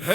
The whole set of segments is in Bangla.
কি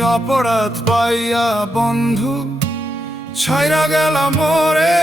অপরাধ পাইয়া বন্ধু? ছাইরা গেলাম মরে।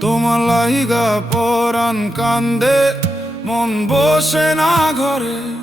তোমার লাইগা পরান কান্দে, মন বসে না ঘরে।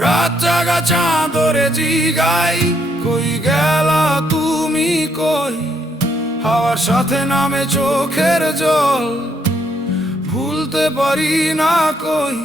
রাত জাগা চাঁদরে জিগাই, কই গেলা তুমি কই? হাওয়ার সাথে নামে চোখের জল, ভুলতে পারি না কই?